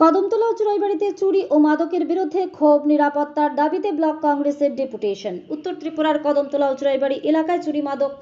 কদমতলা চুরাইবাড়িতে চুরি ও মাদকের বিরুদ্ধে ক্ষোভ, নিরাপত্তার দাবিতে ব্লক কংগ্রেসের ডেপুটেশন। উত্তর ত্রিপুরার কদমতলা চুরাইবাড়ি এলাকায় চুরি, মাদক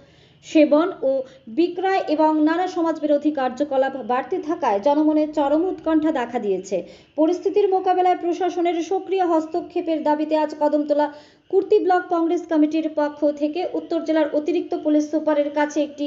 সেবন ও বিক্রয় এবং নানা সমাজবিরোধী কার্যকলাপ বাড়তে থাকায় জনমনে চরম উৎকণ্ঠা দেখা দিয়েছে। পরিস্থিতির মোকাবেলায় প্রশাসনের সক্রিয় হস্তক্ষেপের দাবিতে আজ কদমতলা কুর্তি ব্লক কংগ্রেস কমিটির পক্ষ থেকে উত্তর জেলার অতিরিক্ত পুলিশ সুপারের কাছে একটি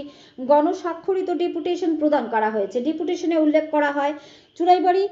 গণস্বাক্ষরিত ডেপুটেশন প্রদান করা হয়েছে। ডেপুটেশনে উল্লেখ করা হয়, চুরাইবাড়ি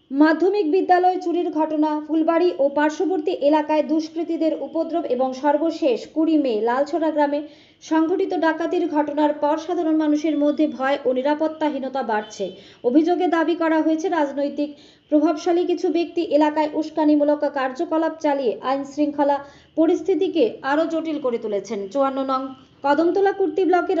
মাধ্যমিক বিদ্যালয় চুরির ঘটনা, ফুলবাড়ি ও পার্শ্ববর্তী এলাকায় দুষ্কৃতীদের উপদ্রব এবং সর্বশেষ কুড়ি মে লালছড়া গ্রামে সংঘটিত ডাকাতির ঘটনার পর সাধারণ মানুষের মধ্যে ভয় ও নিরাপত্তাহীনতা বাড়ছে। অভিযোগে দাবি করা হয়েছে, রাজনৈতিক প্রভাবশালী কিছু ব্যক্তি এলাকায় উস্কানিমূলক কার্যকলাপ চালিয়ে আইন শৃঙ্খলা পরিস্থিতিকে আরও জটিল করে তুলেছেন। চুয়ান্ন নং কদমতলা কুর্তি ব্লকের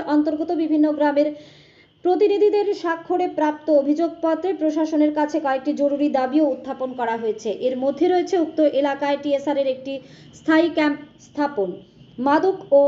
অন্তর্গত বিভিন্ন গ্রামের প্রতিনিধিদের স্বাক্ষরে প্রাপ্ত অভিযোগপত্রে প্রশাসনের কাছে কয়েকটি জরুরি দাবিও উত্থাপন করা হয়েছে। এর মধ্যে রয়েছে উক্ত এলাকায় টিএসআর এর একটি স্থায়ী ক্যাম্প স্থাপন। মাদক ও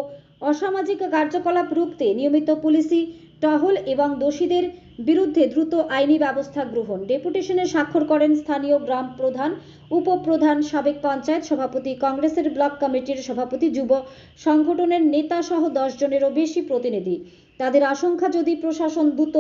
অসামাজিক কার্যকলাপ রুখতে নিয়মিত পুলিশি টহল এবং দোষীদের বিরুদ্ধে দ্রুত আইনি ব্যবস্থা গ্রহণ। ডেপুটেশনে স্বাক্ষর করেন স্থানীয় গ্রাম প্রধান, উপপ্রধান সাবেক পঞ্চায়েত সভাপতি, কংগ্রেসের ব্লক কমিটির সভাপতি, যুব সংগঠনের নেতা সহ দশ জনেরও বেশি প্রতিনিধি। তাদের আশঙ্কা, যদি প্রশাসন দ্রুত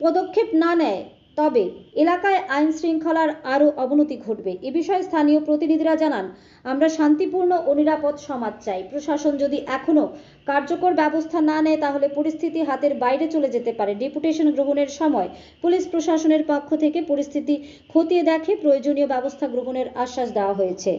পদক্ষেপ না নেয় তবে এলাকায় আইন শৃঙ্খলার আরও অবনতি ঘটবে। এ বিষয়ে স্থানীয় প্রতিনিধিরা জানান, আমরা শান্তিপূর্ণ ও নিরাপদ সমাজ চাই। প্রশাসন যদি এখনও কার্যকর ব্যবস্থা না নেয়, তাহলে পরিস্থিতি হাতের বাইরে চলে যেতে পারে। ডেপুটেশন গ্রহণের সময় পুলিশ প্রশাসনের পক্ষ থেকে পরিস্থিতি খতিয়ে দেখে প্রয়োজনীয় ব্যবস্থা গ্রহণের আশ্বাস দেওয়া হয়েছে।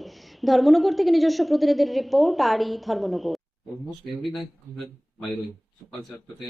ধর্মনগর থেকে নিজস্ব প্রতিনিধির রিপোর্ট ধর্মনগর। সকাল চারটাতে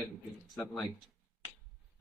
সানলাইট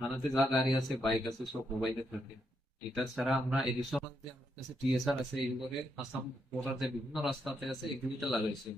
থানাতে যা গাড়ি আছে, বাইক আছে, সব মোবাইলে থাকে। এটা ছাড়া আমরা এডিশনাল যে আমাদের কাছে টিএসআর আছে এইগুলোকে আসাম বর্ডার যে বিভিন্ন রাস্তাতে আছে এগুলিতে লাগাইছে।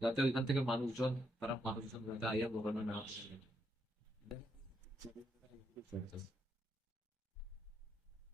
যাতে ওইখান থেকে মানুষজন, তারা মানুষজন যাতে আইয়া ঘটনা না আসে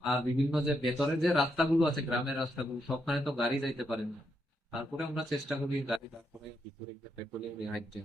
আর বিভিন্ন যে ভেতরে যে রাস্তাগুলো আছে, গ্রামের রাস্তাগুলো, সবখানে তো গাড়ি যাইতে পারে না। তারপরে আমরা চেষ্টা করি গাড়ি করে ভিতরে পেট্রোলিং হাইটে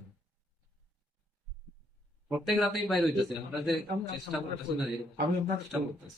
প্রত্যেক রাতেই বাইরে হইতেছে। আমরা যে চেষ্টা করতেছি না আমি আপনার চেষ্টা করতেছি।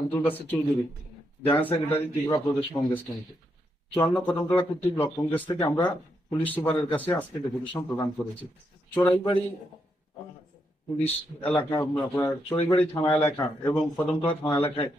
আব্দুল বাসির চৌধুরী জেনারেল সেক্রেটারি ত্রিপুরা প্রদেশ কংগ্রেস কমিটি। চুয়ান্ন কদমতলা কুর্তি ব্লক কংগ্রেস থেকে আমরা পুলিশ সুপারের কাছে আজকে ডেপুটেশন প্রদান করেছি। চোরাইবাড়ি পুলিশ এলাকা আপনার চোরাইবাড়ি থানা এলাকা এবং কদমতলা থানা এলাকায়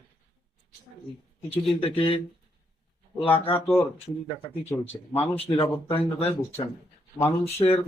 কিছুদিন থেকে লাগাতর চুরি ডাকাতি চলছে। মানুষ নিরাপত্তাহীনতায় ভুগছেন মানুষের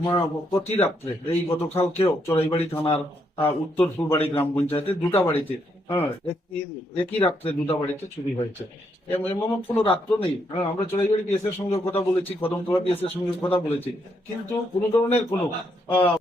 প্রতি রাত্রে এই গতকালকেও চড়াইবাড়ি থানার উত্তর ফুলবাড়ি গ্রাম পঞ্চায়েতে দুটা বাড়িতে হ্যাঁ একই- রাত্রে দুটা বাড়িতে চুরি হয়েছে। এম- এমন কোনো রাত্র নেই। আমরা চড়াইবাড়ি পিএস এর সঙ্গে কথা বলেছি, কদমতলা পিএস এর সঙ্গে কথা বলেছি, কিন্তু কোনো ধরনের কোনো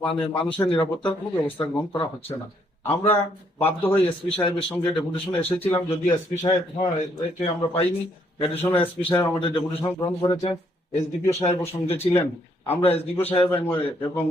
মানে মানুষের নিরাপত্তার কোনো ব্যবস্থা গ্রহণ করা হচ্ছে না। আমরা বাধ্য হয়ে এসপি সাহেবের সঙ্গে ডেপুটেশনে এসেছিলাম যদিও এসপি সাহেব হ্যাঁ আমরা পাইনি। এডিশনাল এসপি সাহেব আমাদের ডেপুটেশন গ্রহণ করেছেন এসডিপিও সাহেবও সঙ্গে ছিলেন। আমরা এসডিপিও সাহেব এবং- এবং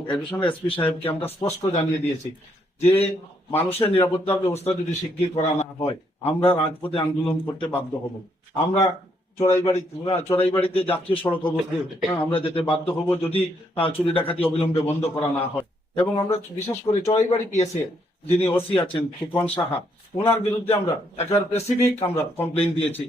এসপি সাহেবকে আমরা স্পষ্ট জানিয়ে দিয়েছি যে মানুষের নিরাপত্তার ব্যবস্থা যদি শিগগির করা না হয় আমরা রাজপথে আন্দোলন করতে বাধ্য হব। আমরা চড়াইবাড়ি চড়াইবাড়িতে জাতীয় সড়ক অবরোধে হ্যাঁ, আমরা যেতে বাধ্য হব যদি চুরি ডাকাতি অবিলম্বে বন্ধ করা না হয়। এবং আমরা বিশেষ করে চড়াইবাড়ি পিএসএ যিনি ওসি আছেন ফুকন সাহা ওনার বিরুদ্ধে আমরা একবার স্পেসিফিক আমরা কমপ্লেন দিয়েছি।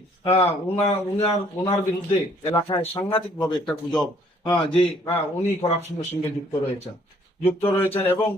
ওনার ওনার ওনার বিরুদ্ধে এলাকায় সাংঘাতিক ভাবে একটা গুজব যে আহ, উনি করাপশনের সঙ্গে যুক্ত রয়েছেন। যুক্ত রয়েছেন এবং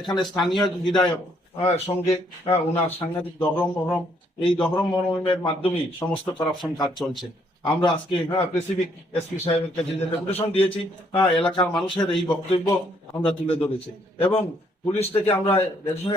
এখানে স্থানীয় বিধায়ক সঙ্গে ওনার সাংঘাতিক দহরম মহরম এই দহরম মহরমের মাধ্যমে সমস্ত করাপশন কাজ চলছে। আমরা আজকে হ্যাঁ স্পেসিফিক এসপি সাহেবের কাছে যে ডেপুটেশন দিয়েছি হ্যাঁ এলাকার মানুষের এই বক্তব্য আমরা তুলে ধরেছি। এবং পুলিশ থেকে আমরা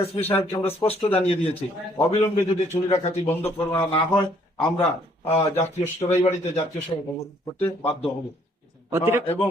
এসপি সাহেবকে আমরা স্পষ্ট জানিয়ে দিয়েছি অবিলম্বে যদি চুরি ডাকাতি বন্ধ করা না হয় আমরা জাতীয় সরাই বাড়িতে জাতীয় অবরোধ করতে বাধ্য হব। এবং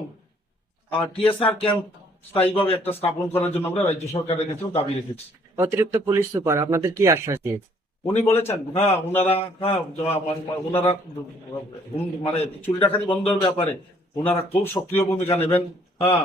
টিএসআর ক্যাম্প স্থায়ীভাবে একটা স্থাপন করার জন্য আমরা রাজ্য সরকারের কাছেও দাবি রেখেছি। অতিরিক্ত পুলিশ সুপার আপনাদের কি আশ্বাস দিয়েছে? উনি বলেছেন হ্যাঁ ওনারা হ্যাঁ জ- মানে- মানে ওনারা মানে চুরি ডাকাতি বন্ধের ব্যাপারে ওনারা খুব সক্রিয় ভূমিকা নেবেন হ্যাঁ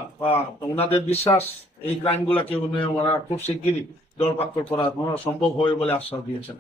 ওনাদের বিশ্বাস, এই ক্রাইম গুলাকে উনি- ওনারা খুব শিগগিরই দরপাক্ষ করা সম্ভব হবে বলে আশ্বাস দিয়েছেন।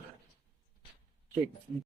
ঠিক